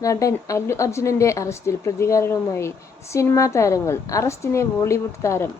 നടൻ അല്ലു അർജുനന്റെ അറസ്റ്റിൽ പ്രതികാരവുമായി സിനിമാ താരങ്ങൾ. അറസ്റ്റിനെ ബോളിവുഡ് താരം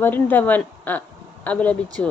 വരുൺ ധവൻ അപലപിച്ചു.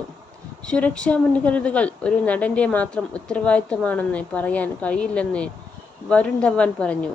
സുരക്ഷാ മുൻകരുതലുകൾ ഒരു നടന്റെ മാത്രം ഉത്തരവാദിത്തമാണെന്ന് പറയാൻ കഴിയില്ലെന്ന് വരുൺ ധവൻ പറഞ്ഞു.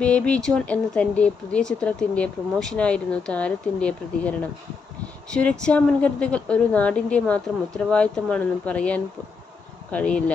ബേബി ജോൺ എന്ന തന്റെ പുതിയ ചിത്രത്തിന്റെ പ്രൊമോഷനായിരുന്നു താരത്തിന്റെ പ്രതികരണം. സുരക്ഷാ മുൻകരുതലുകൾ ഒരു നാടിന്റെ മാത്രം ഉത്തരവാദിത്തമാണെന്ന് പറയാൻ കഴിയില്ല.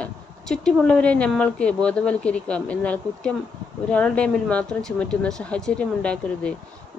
ചുറ്റുമുള്ളവരെ നമ്മൾക്ക് ബോധവൽക്കരിക്കാം. എന്നാൽ കുറ്റം ഒരാളുടെ മേൽ മാത്രം ചുമത്തുന്ന സാഹചര്യമുണ്ടാക്കരുത്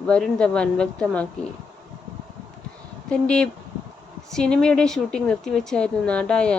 വരുൺ ധവാൻ വ്യക്തമാക്കി. തന്റെ സിനിമയുടെ ഷൂട്ടിംഗ് നിർത്തിവെച്ചായിരുന്നു നാടായ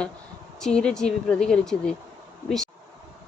ചീരജീവി പ്രതികരിച്ചത്. വിശ്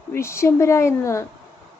വിശ്വംഭര എന്ന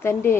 തന്റെ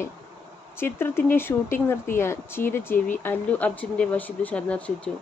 ചിത്രത്തിന്റെ ഷൂട്ടിംഗ് നിർത്തിയ ചീരജീവി അല്ലു അർജുന്റെ വശത്ത് സന്ദർശിച്ചു.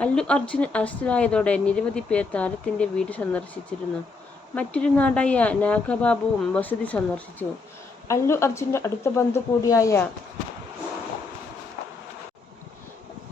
അല്ലു അർജുൻ അറസ്റ്റിലായതോടെ നിരവധി പേർ താരത്തിന്റെ വീട് സന്ദർശിച്ചിരുന്നു. മറ്റൊരു നാടായ നാഗബാബുവും വസതി സന്ദർശിച്ചു. അല്ലു അർജുന്റെ അടുത്ത ബന്ധു കൂടിയായ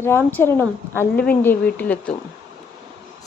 രാംചരണും അല്ലുവിന്റെ വീട്ടിലെത്തും.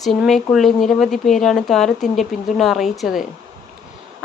സിനിമയ്ക്കുള്ളിൽ നിരവധി പേരാണ് താരത്തിന്റെ പിന്തുണ അറിയിച്ചത്.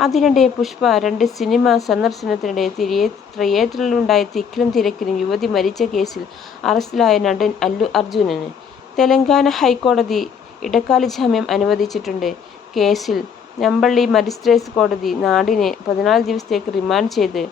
അതിനിടെ പുഷ്പ രണ്ട് സിനിമ സന്ദർശനത്തിനിടെ തിയേറ്ററിലുണ്ടായ തിക്കിലും തിരക്കിലും യുവതി മരിച്ച കേസിൽ അറസ്റ്റിലായ നടൻ അല്ലു അർജുനന് തെലങ്കാന ഹൈക്കോടതി ഇടക്കാല ജാമ്യം അനുവദിച്ചിട്ടുണ്ട്. കേസിൽ നമ്പള്ളി മജിസ്ട്രേറ്റ്സ് കോടതി നാടിനെ പതിനാല് ദിവസത്തേക്ക് റിമാൻഡ് ചെയ്ത്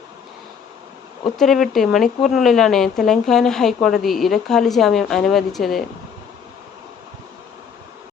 ഉത്തരവിട്ട് മണിക്കൂറിനുള്ളിലാണ് തെലങ്കാന ഹൈക്കോടതി ഇടക്കാല ജാമ്യം അനുവദിച്ചത്.